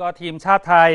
ก็ทีมชาติไทย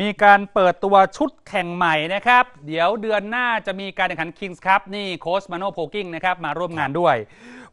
มีการเปิดตัวชุดแข่งใหม่นะครับ เดี๋ยวเดือนหน้าจะมีการแข่งขัน Kings Cup นี่โค้ชมาโนโพลกิ้งนะครับมาร่วมงานด้วย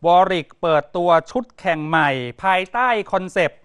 วอริกซ์เปิดตัวชุดแข่งใหม่ ภายใต้คอนเซปต์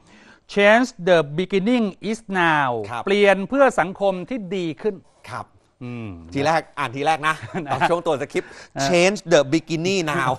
change the beginning is now ครับเปลี่ยนเพื่อสังคมที่ดีขึ้นครับ อืม ทีแรกอ่านทีแรกนะ ตอนช่วงตัวสคริปต์ change the beginning now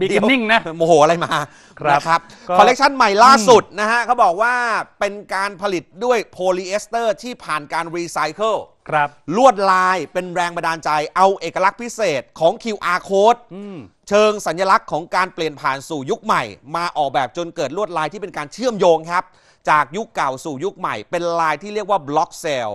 beginning นะเดี๋ยวโมโหอะไรมาครับนะครับก็ คอลเลกชันใหม่ล่าสุดนะฮะเขาบอกว่าเป็นการผลิตด้วยโพลีเอสเตอร์ที่ผ่านการรีไซเคิล ครับลวดลายเป็นแรงบันดาลใจเอาเอกลักษณ์พิเศษของ QR code อืม เชิงสัญลักษณ์ของการเปลี่ยนผ่านสู่ยุคใหม่ มาออกแบบจนเกิดลวดลายที่เป็นการเชื่อมโยงครับ จากยุคเก่าสู่ยุคใหม่ เป็นลายที่เรียกว่า Bloxel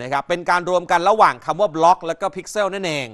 นะครับเป็นการรวมกันระหว่างคำว่าบล็อก และก็พิกเซลนั่นเอง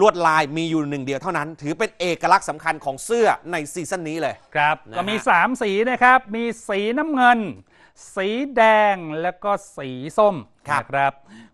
ลวดลายมีอยู่หนึ่งเดียวเท่านั้น ถือเป็นเอกลักษณ์สำคัญของเสื้อในซีซั่นนี้เลย ครับ นะฮะ ก็มี 3 สีนะครับ มีสีน้ำเงิน สีแดงแล้วก็สีส้มครับนะครับ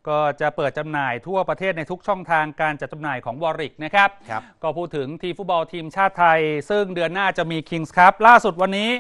ก็จะเปิดจำหน่ายทั่วประเทศในทุกช่องทางการจัดจำหน่ายของวอริกนะครับ ครับ ก็พูดถึงทีมฟุตบอลทีมชาติไทย ซึ่งเดือนหน้าจะมี Kings Cup ล่าสุดวันนี้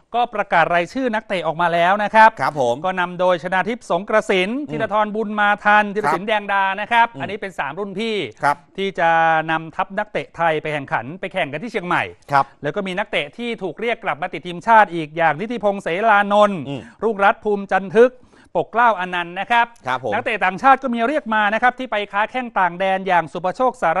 ก็ประกาศรายชื่อนักเตะออกมาแล้วนะครับครับผม ก็นำโดยชนาทิพย์สงกระสินธีรทรบุญมาทันธีรศิลป์แดงดานะครับอืมอันนี้เป็น 3 รุ่นพี่ ครับที่จะนำทัพนักเตะไทยไปแข่งขันไปแข่งกันที่เชียงใหม่ ครับ แล้วก็มีนักเตะที่ถูกเรียกกลับมาติดทีมชาติอีกอย่างนิติพงษ์เสลานนท์อืม รุ่งรัตน์ภูมิจันทึก ปกเกล้าอนันต์นะครับครับผมนักเตะต่างชาติก็มีเรียกมานะครับที่ไปค้าแข้งต่างแดนอย่างสุประโชคสาร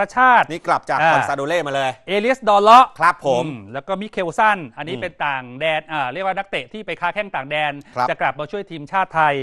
ชาติ นี่กลับจากอ่าคอนซาโดเล่มาเลย เอเลียสดอเลาะครับผมอืแล้วก็มิคเคลสันอันนี้อืมเป็นต่างแดนอ่าเรียกว่านักเตะที่ไปค้าแข้งต่างแดนครับจะกลับมาช่วยทีมชาติไทย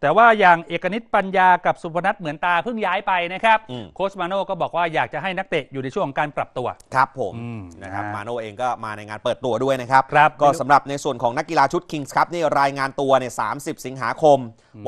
แต่ว่าอย่างเอกนิตปัญญากับสุพนัทเหมือนตาเพิ่งย้ายไปนะครับอืมโค้ชมาโน่ก็บอกว่าอยากจะให้นักเตะอยู่ในช่วงของการปรับตัวครับผมอืมนะครับนะฮะมาโนเองก็มาในงานเปิดตัวด้วยนะครับครับก็สำหรับในส่วนของนักกีฬาชุด Kings Cup นี่รายงานตัวเนี่ย30 สิงหาคม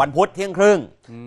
วันพุธเที่ยงครึ่ง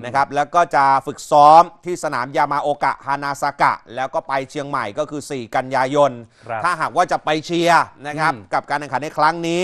นะครับแล้วก็จะฝึกซ้อมที่สนามยามาโอกะฮานาซากะ แล้วก็ไปเชียงใหม่ก็คือ 4 กันยายนครับถ้าหากว่าจะไปเชียร์นะครับอืมกับการแข่งขันในครั้งนี้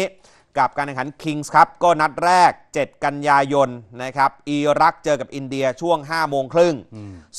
กับการแข่งขัน Kings Cup ก็นัดแรก 7 กันยายนนะครับอิรักเจอกับอินเดียช่วง 5 โมงครึ่ง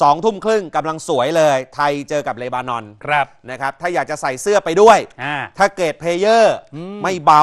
สองทุ่มครึ่งกำลังสวยเลย ไทยเจอกับเลบานอนครับนะครับ ถ้าอยากจะใส่เสื้อไปด้วยอ่าถ้าเกรด player อืมไม่เบา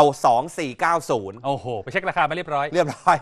2490 โอ้โห ไปเช็คราคามาเรียบร้อย เรียบร้อย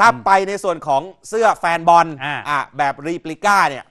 ถ้าไปในส่วนของเสื้อแฟนบอลอ่าอะแบบ replica เนี่ย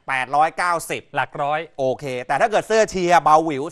890 หลักร้อยโอเค แต่ถ้าเกิดเสื้อเชียร์เบาหวิว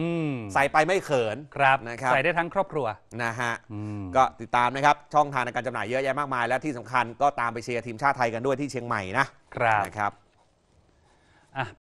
อืม399 ใส่ไปไม่เขินครับนะครับใส่ได้ทั้งครอบครัวนะฮะอืมก็ติดตามนะครับ ช่องทางในการจำหน่ายเยอะแยะมากมาย และที่สำคัญก็ตามไปเชียร์ทีมชาติไทยกันด้วยที่เชียงใหม่นะครับนะครับ